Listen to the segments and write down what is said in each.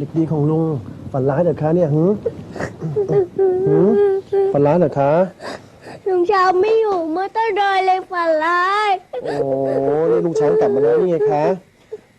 ดีของลุงฝันร้ายเหรอคะเนี่ยหืมหืมฝันร้ายเหรอคะลุงช้างไม่อยู่เมื่อต้นรอยเลยฝันร้ายโอ้นี่ลุงช้างกลับมาแล้วนี่ไงคะ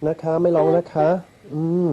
นะคะ ไม่ร้องนะคะ อืม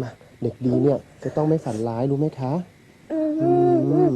มาเด็กดีเนี่ย จะต้องไม่ฝันร้ายรู้ไหมคะอืม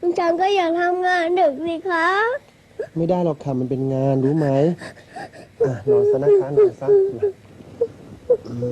ลุงช้างก็อยากทำงานดึกสิคะไม่ได้หรอกค่ะมันเป็นงานรู้ไหมอะนอนซะนะคะนอนซะมาอื ม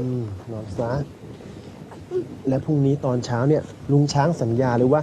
นอนซะและพรุ่งนี้ตอนเช้าเนี่ย ลุงช้างสัญญาเลยว่า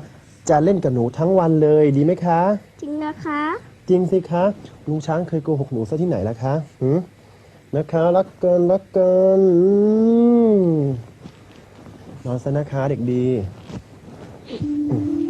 จะเล่นกับหนูทั้งวันเลยดีไหมคะ จริงนะคะ จริงสิคะ ลุงช้างเคยโกหกหนูซะที่ไหนล่ะคะหืมนะคะรักเกินรักเกินอืมนอนซะนะคะเด็กดี อืม